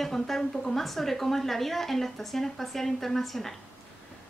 a contar un poco más sobre cómo es la vida en la Estación Espacial Internacional.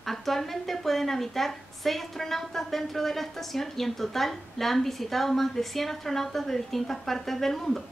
Actualmente pueden habitar 6 astronautas dentro de la estación y en total la han visitado más de 100 astronautas de distintas partes del mundo.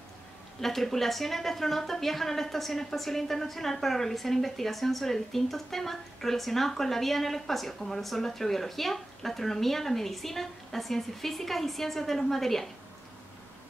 Las tripulaciones de astronautas viajan a la Estación Espacial Internacional para realizar investigación sobre distintos temas relacionados con la vida en el espacio, como lo son la astrobiología, la astronomía, la medicina, las ciencias físicas y ciencias de los materiales.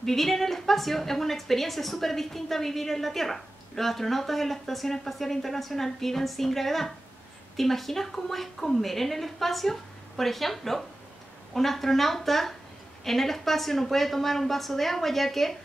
Vivir en el espacio es una experiencia súper distinta a vivir en la Tierra. Los astronautas en la Estación Espacial Internacional viven sin gravedad. ¿Te imaginas cómo es comer en el espacio? Por ejemplo, un astronauta en el espacio no puede tomar un vaso de agua ya que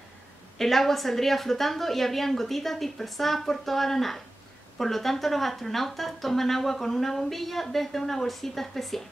el agua saldría flotando y habrían gotitas dispersadas por toda la nave. Por lo tanto, los astronautas toman agua con una bombilla desde una bolsita especial.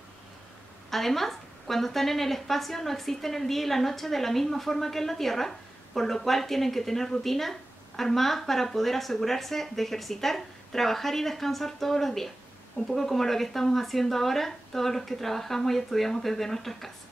Además, cuando están en el espacio no existen el día y la noche de la misma forma que en la Tierra, por lo cual tienen que tener rutinas armadas para poder asegurarse de ejercitar, trabajar y descansar todos los días. Un poco como lo que estamos haciendo ahora todos los que trabajamos y estudiamos desde nuestras casas.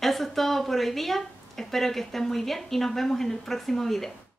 Eso es todo por hoy día. Espero que estén muy bien y nos vemos en el próximo video.